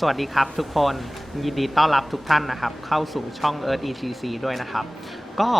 สวัสดีครับทุกคนยินดีต้อนรับทุกท่านนะครับ เข้าสู่ช่อง Earth ETC ด้วยนะครับ ก็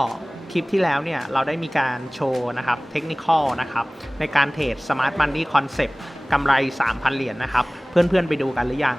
คลิปที่แล้วเนี่ย เราได้มีการโชว์นะครับเทคนิคอลนะครับ ในการเทรด Smart Money Concept กำไร 3,000 เหรียญนะครับ เพื่อนๆไปดูกันหรือยัง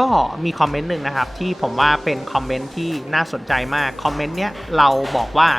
ก็มีคอมเมนต์หนึ่งนะครับ ที่ผมว่าเป็นคอมเมนต์ที่น่าสนใจมาก คอมเมนต์เนี้ยเราบอกว่า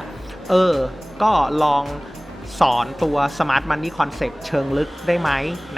เออ ก็ลองสอนตัว Smart Money Concept เชิงลึกได้ไหม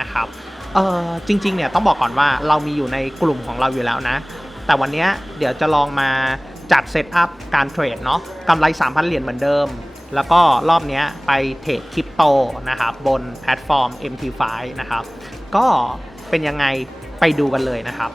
นะครับ เออจริงๆเนี่ยต้องบอกก่อนว่าเรามีอยู่ในกลุ่มของเราอยู่แล้วนะ แต่วันนี้เดี๋ยวจะลองมาจัดเซตอัพการเทรดเนาะกำไร 3,000 เหรียญเหมือนเดิม แล้วก็รอบนี้ไปเทรดคริปโตนะครับ บนแพลตฟอร์ม MT5 นะครับ ก็เป็นยังไงไปดูกันเลยนะครับ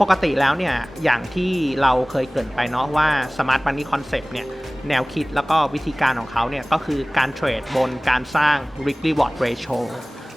ปกติแล้วเนี่ย อย่างที่เราเคยเกินไปเนาะว่า Smart Money Concept เนี่ย แนวคิดแล้วก็วิธีการของเขาเนี่ย ก็คือการเทรดบนการสร้าง Risk Reward Ratio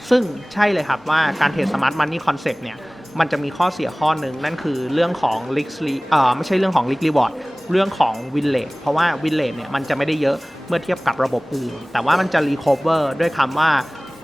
ซึ่งใช่เลยครับว่าการเทรด Smart Money Concept เนี่ยมันจะมีข้อเสียข้อหนึ่งนั่นคือเรื่องของ risk re- เอ่อไม่ใช่เรื่องของ risk reward เรื่องของ win rate เพราะว่า win rate เนี่ยมันจะไม่ได้เยอะเมื่อเทียบกับระบบอื่น แต่ว่ามันจะ recover ด้วยคำว่า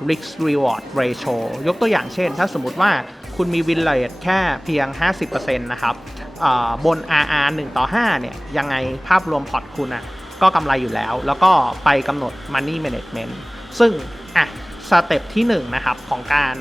risk reward ratio ยกตัวอย่างเช่น ถ้าสมมติว่าคุณมี win rate แค่เพียง 50%นะครับอ่าบน RR 1 ต่อ 5 เนี่ย ยังไงภาพรวมพอร์ตคุณอะก็กำไรอยู่แล้ว แล้วก็ไปกำหนด money management ซึ่งอะ สเต็ปที่1นะครับของการ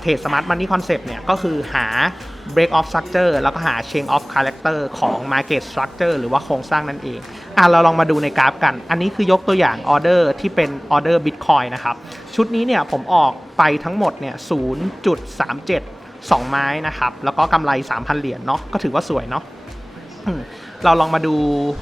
เทรดสมาร์ทมันนี่คอนเซปต์เนี่ยก็คือหา break off structure แล้วก็หา change of character ของ market structure หรือว่าโครงสร้างนั่นเอง อะเราลองมาดูในกราฟกัน อันนี้คือยกตัวอย่างออเดอร์ที่เป็นออเดอร์ Bitcoin นะครับ ชุดนี้เนี่ยผมออกไปทั้งหมดเนี่ย 0.37 2 ไม้นะครับ แล้วก็กำไร 3,000 เหรียญเนาะ ก็ถือว่าสวยเนาะเราลองมาดู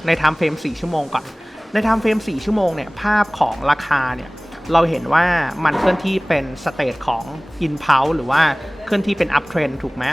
ใน time frame 4ชั่วโมงก่อน ใน time frame 4ชั่วโมงเนี่ยภาพของราคาเนี่ย เราเห็นว่ามันเคลื่อนที่เป็นสเตจของ impulse หรือว่าเคลื่อนที่เป็น up trend ถูกไหม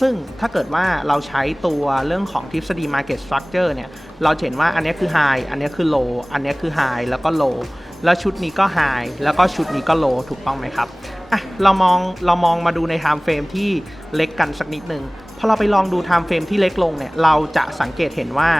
ซึ่งถ้าเกิดว่าเราใช้ตัวเรื่องของทฤษฎี market structure เนี่ย เราเห็นว่าอันนี้คือ high อันนี้คือ low อันนี้คือ high แล้วก็ low แล้วชุดนี้ก็ high แล้วก็ชุดนี้ก็ low ถูกต้องไหมครับอะเรามองเรามองมาดูใน time frame ที่เล็กกันสักนิดหนึ่งพอเราไปลองดู time frame ที่เล็กลงเนี่ย เราจะสังเกตเห็นว่า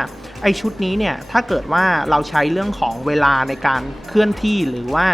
ไอชุดนี้เนี่ย ถ้าเกิดว่าเราใช้เรื่องของเวลาในการเคลื่อนที่หรือว่า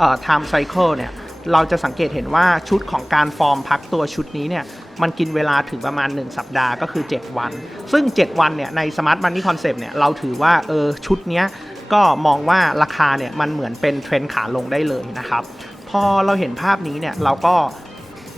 เอ่อ time cycle เนี่ยเราจะสังเกตเห็นว่าชุดของการฟอร์มพักตัวชุดนี้เนี่ยมันกินเวลาถึงประมาณ 1 สัปดาห์ก็คือ 7 วัน ซึ่ง 7 วันเนี่ยใน Smart Money Concept เนี่ยเราถือว่าเออชุดเนี้ยก็มองว่าราคาเนี่ยมันเหมือนเป็นเทรนด์ขาลงได้เลยนะครับ พอเราเห็นภาพนี้เนี่ยเราก็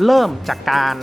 เริ่มจากการ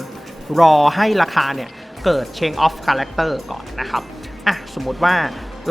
รอให้ราคาเนี่ยเกิด change of character ก่อนนะครับอะสมมติว่า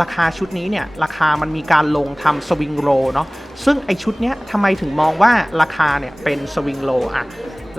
ราคาชุดนี้เนี่ยราคามันมีการลงทำสวิงโ w เนาะซึ่งไอชุดเนี้ยทำไมถึงมองว่าราคาเนี่ยเป็นสวิงโ w อะ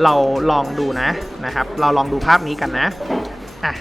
เราลองดูนะนะครับ เราลองดูภาพนี้กันนะอะ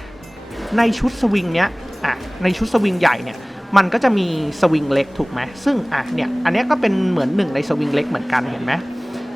ในชุดสวิงเนี้ยอะในชุดสวิงใหญ่เนี่ยมันก็จะมีสวิงเล็กถูกไหมซึ่งอะเนี่ยอันนี้ก็เป็นเหมือนหนึ่งในสวิงเล็กเหมือนกันเห็นไหม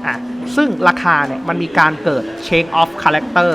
อะซึ่งราคาเนี่ยมันมีการเกิด change of character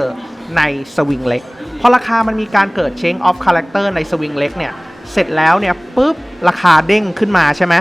ในสวิงเล็กพอราคามันมีการเกิด change of character ในสวิงเล็กเนี่ย เสร็จแล้วเนี่ยปุ๊บราคาเด้งขึ้นมาใช่ไหม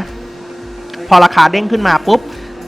พอราคาเด้งขึ้นมาปุ๊บ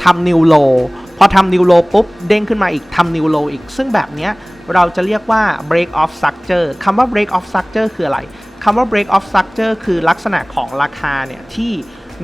ทำ new low พอทำ new low ปุ๊บเด้งขึ้นมาอีกทำ new low อีก ซึ่งแบบเนี้ยเราจะเรียกว่า break off structure คำว่า break off structure คืออะไรคำว่า break off structure คือลักษณะของราคาเนี่ยที่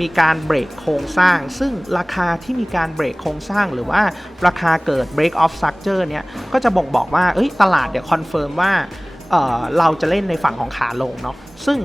มีการเบรกโครงสร้าง ซึ่งราคาที่มีการเบรกโครงสร้างหรือว่าราคาเกิด break off structure เนี่ยก็จะบ่งบอกว่าเอ้ยตลาดเดี๋ยวคอนเฟิร์มว่าเเราจะเล่นในฝั่งของขาลงเนาะซึ่ง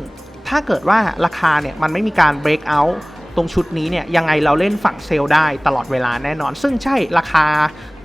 ถ้าเกิดว่าราคาเนี่ยมันไม่มีการ break out ตรงชุดนี้เนี่ยยังไงเราเล่นฝั่งเซลล์ได้ตลอดเวลาแน่นอน ซึ่งใช่ราคา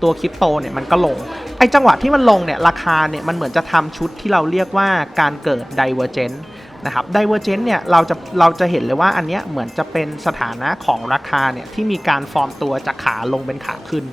ตัวคริปโตเนี่ยมันก็ลง ไอจังหวะที่มันลงเนี่ยราคาเนี่ยมันเหมือนจะทำชุดที่เราเรียกว่าการเกิด divergence นะครับ divergence เนี่ยเราจะเราจะเห็นเลยว่าอันเนี้ยเหมือนจะเป็นสถานะของราคาเนี่ยที่มีการฟอร์มตัวจากขาลงเป็นขาขึ้น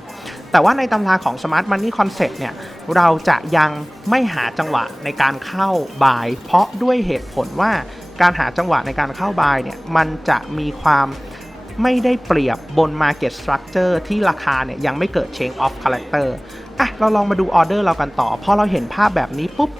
แต่ว่าในตำราของ Smart Money Concept เนี่ยเราจะยังไม่หาจังหวะในการเข้าบาย เพราะด้วยเหตุผลว่า การหาจังหวะในการเข้าบายเนี่ยมันจะมีความไม่ได้เปรียบบน Market Structure ที่ราคาเนี่ยยังไม่เกิด Change of Character อะเราลองมาดูออเดอร์เรากันต่อ พอเราเห็นภาพแบบนี้ปุ๊บ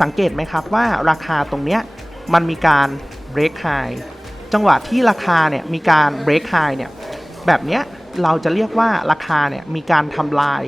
สังเกตไหมครับว่าราคาตรงเนี้ยมันมีการ break high จังหวะที่ราคาเนี่ยมีการ break high เนี่ยแบบเนี้ยเราจะเรียกว่าราคาเนี่ยมีการทำลาย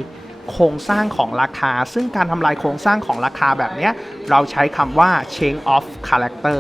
โครงสร้างของราคา ซึ่งการทำลายโครงสร้างของราคาแบบเนี้ยเราใช้คำว่า change of character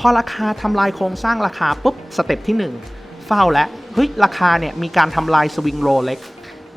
พอราคาทำลายโครงสร้างราคาปุ๊บสเต็ปที่ 1 เฝ้าและเฮ้ยราคาเนี่ยมีการทำลายสวิงโ w เล็ก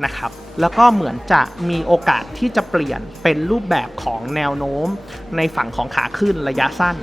นะครับแล้วก็เหมือนจะมีโอกาสที่จะเปลี่ยนเป็นรูปแบบของแนวโน้ม ในฝั่งของขาขึ้นระยะสั้น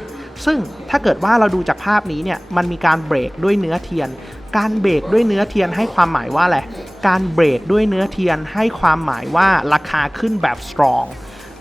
ซึ่งถ้าเกิดว่าเราดูจากภาพนี้เนี่ยมันมีการเบรกด้วยเนื้อเทียน การเบรกด้วยเนื้อเทียนให้ความหมายว่าอะไรการเบรกด้วยเนื้อเทียนให้ความหมายว่าราคาขึ้นแบบ strong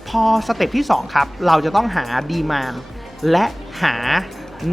พอสเต็ปที่ 2 ครับ เราจะต้องหาดีมานและหา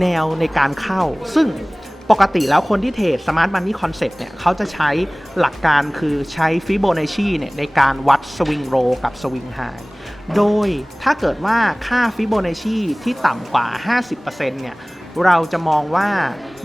แนวในการเข้า ซึ่งปกติแล้วคนที่เทรด Smart Money Concept เนี่ยเขาจะใช้หลักการคือใช้ Fibonacci เนี่ยในการวัด Swing Low กับ Swing High โดยถ้าเกิดว่าค่า Fibonacci ที่ต่ำกว่า 50%เนี่ยเราจะมองว่า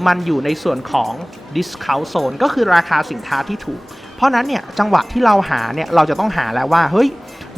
มันอยู่ในส่วนของ discount zone ก็คือราคาสินค้าที่ถูก เพราะนั้นเนี่ยจังหวะที่เราหาเนี่ยเราจะต้องหาแล้วว่าเฮ้ย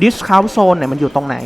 discount zone เนี่ยมันอยู่ตรงไหน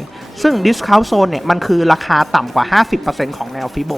ซึ่ง discount zone เนี่ยมันคือราคาต่ำกว่า 50%ของแนวฟิโบ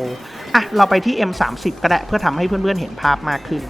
อะเราไปที่ M30 ก็ได้เพื่อทำให้เพื่อนๆเห็นภาพมากขึ้น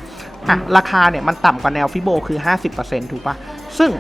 อะราคาเนี่ยมันต่ำกว่าแนวฟิโบคือ 50%ถูกปะซึ่ง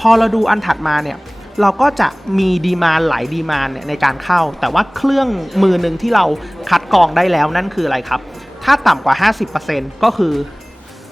พอเราดูอันถัดมาเนี่ยเราก็จะมีดีมานหลายดีมานเนี่ยในการเข้า แต่ว่าเครื่องมือหนึ่งที่เราคัดกรองได้แล้วนั่นคืออะไรครับ ถ้าต่ำกว่า 50%ก็คือ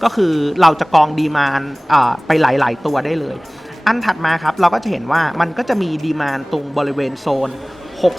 ก็คือเราจะกรองดีมานไปหลาย ๆ ตัวได้เลย อันถัดมาครับ เราก็จะเห็นว่ามันก็จะมีดีมานตรงบริเวณโซน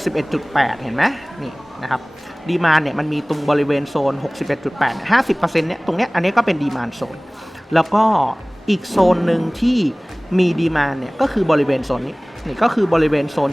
61.8 เห็นไหมนี่นะครับดีมานเนี่ยมันมีตรงบริเวณโซน 61.8 50%เนี่ยตรงเนี้ยอันนี้ก็เป็นดีมานโซน แล้วก็อีกโซนหนึ่งที่มีดีมานเนี่ยก็คือบริเวณโซนนี้นี่ก็คือบริเวณโซน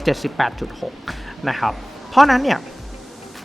78.6 นะครับ เพราะนั้นเนี่ย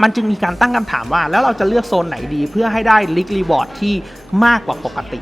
มันจึงมีการตั้งคำถามว่า แล้วเราจะเลือกโซนไหนดีเพื่อให้ได้ลิกรีวอร์ดที่มากกว่าปกติ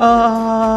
เอ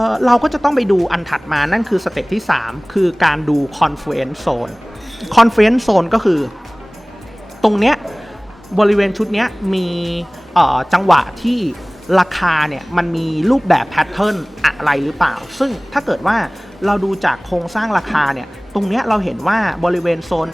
อเราก็จะต้องไปดูอันถัดมานั่นคือสเต็ปที่ 3 คือการดู confluence zone confluence zone ก็คือ ตรงเนี้ยบริเวณชุดเนี้ยมีจังหวะที่ราคาเนี่ยมันมีรูปแบบแพทเทิร์นอะไรหรือเปล่า ซึ่งถ้าเกิดว่าเราดูจากโครงสร้างราคาเนี่ย ตรงเนี้ยเราเห็นว่าบริเวณโซน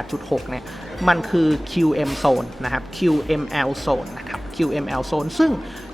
88.6 เนี่ย มันคือ QM zone นะครับ QML zone นะครับ QML zone ซึ่ง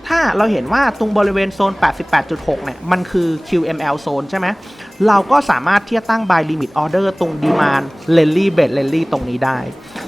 ถ้าเราเห็นว่าตรงบริเวณโซน 88.6 เนี่ย มันคือ QML zone ใช่ไหม เราก็สามารถที่จะตั้ง buy limit order ตรง demand rally bed rally ตรงนี้ได้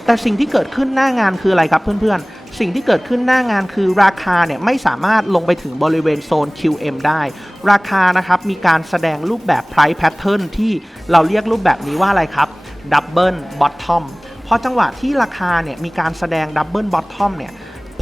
แต่สิ่งที่เกิดขึ้นหน้างานคืออะไรครับเพื่อนๆ สิ่งที่เกิดขึ้นหน้างานคือราคาเนี่ยไม่สามารถลงไปถึงบริเวณโซน QM ได้ ราคานะครับมีการแสดงรูปแบบ price pattern ที่เราเรียกรูปแบบนี้ว่าอะไรครับ double bottom พอจังหวะที่ราคาเนี่ยมีการแสดง double bottom เนี่ย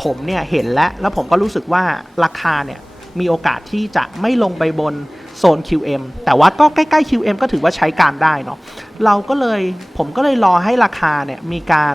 ผมเนี่ยเห็นแล้วแล้วผมก็รู้สึกว่าราคาเนี่ยมีโอกาสที่จะไม่ลงไปบนโซน QM แต่ว่าก็ใกล้ๆ QM ก็ถือว่าใช้การได้เนาะเราก็เลยผมก็เลยรอให้ราคาเนี่ยมีการ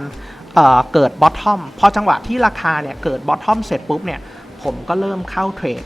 เเกิดบอททอมพอจังหวะที่ราคาเนี่ยเกิดบอททอมเสร็จปุ๊บเนี่ยผมก็เริ่มเข้าเทรด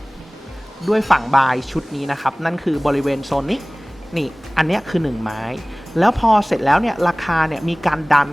ด้วยฝั่งบายชุดนี้นะครับ นั่นคือบริเวณโซนนี้นี่อันเนี้ยคือ 1 ไม้ แล้วพอเสร็จแล้วเนี่ยราคาเนี่ยมีการดัน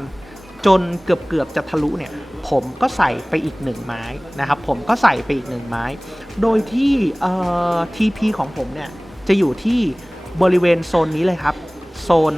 จนเกือบเกือบๆจะทะลุเนี่ยผมก็ใส่ไปอีก1ไม้นะครับผมก็ใส่ไปอีก1ไม้ โดยที่เอ่อ TP ของผมเนี่ยจะอยู่ที่บริเวณโซนนี้เลยครับโซน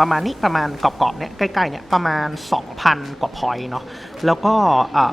ประมาณนี้ประมาณกรอบๆเนี่ยใกล้ๆเนี่ยประมาณ 2,000 กว่าพอยต์เนาะแล้วก็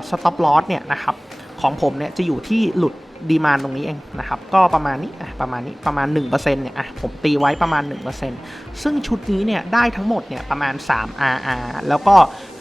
สต็อปลอสเนี่ยนะครับของผมเนี่ยจะอยู่ที่หลุด ดีมานตรงนี้เองนะครับ ก็ประมาณนี้อะประมาณนี้ประมาณ 1%เนี่ยอะผมตีไว้ประมาณ 1%ซึ่งชุดนี้เนี่ยได้ทั้งหมดเนี่ยประมาณ 3 RR แล้วก็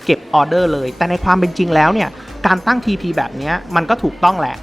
เก็บออเดอร์เลย แต่ในความเป็นจริงแล้วเนี่ยการตั้ง TP แบบนี้มันก็ถูกต้องแหละ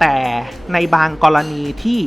แต่ในบางกรณีที่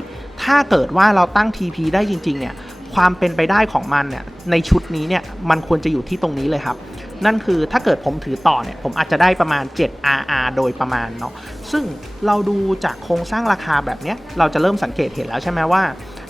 ถ้าเกิดว่าเราตั้ง TP ได้จริง ๆ เนี่ย ความเป็นไปได้ของมันเนี่ยในชุดนี้เนี่ยมันควรจะอยู่ที่ตรงนี้เลยครับ นั่นคือถ้าเกิดผมถือต่อเนี่ยผมอาจจะได้ประมาณ 7 RR โดยประมาณเนาะซึ่งเราดูจากโครงสร้างราคาแบบเนี้ยเราจะเริ่มสังเกตเห็นแล้วใช่ไหมว่า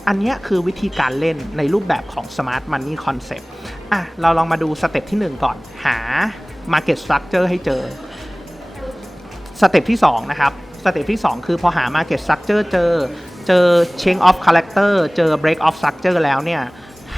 อันเนี้ยคือวิธีการเล่นในรูปแบบของ Smart Money Concept อะเราลองมาดูสเต็ปที่ 1 ก่อนหา Market Structure ให้เจอสเต็ปที่2นะครับสเต็ปที่ 2 คือพอหา Market Structure เจอ เจอ Change of Character เจอ Break of Structure แล้วเนี่ย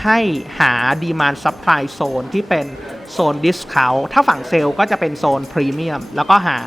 ให้หา Demand Supply Zone ที่เป็นโซน Discount ถ้าฝั่งเซลล์ก็จะเป็นโซน Premium แล้วก็หา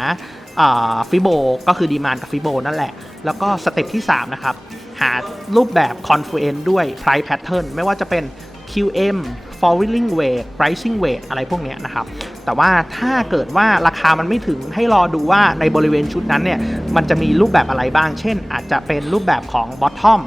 ฟิโบก็คือ Demand กับฟิโบนั่นแหละ แล้วก็สเต็ปที่ 3 นะครับ หารูปแบบ Confluence ด้วย Price Pattern ไม่ว่าจะเป็น QM falling weight pricing weight อะไรพวกนี้นะครับ แต่ว่าถ้าเกิดว่าราคามันไม่ถึงให้รอดูว่าในบริเวณชุดนั้นเนี่ยมันจะมีรูปแบบอะไรบ้าง เช่น อาจจะเป็นรูปแบบของ bottom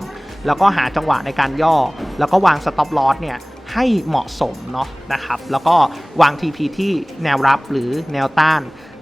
แล้วก็หาจังหวะในการย่อ แล้วก็วาง stop loss เนี่ยให้เหมาะสมเนาะนะครับ แล้วก็วาง TP ที่แนวรับหรือแนวต้าน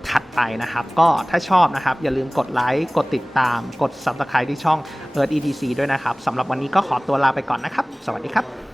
ถัดไปนะครับ ก็ถ้าชอบนะครับ อย่าลืมกดไลค์ กดติดตาม กด Subscribe ที่ช่อง Earth ETC ด้วยนะครับสำหรับวันนี้ก็ขอตัวลาไปก่อนนะครับ สวัสดีครับ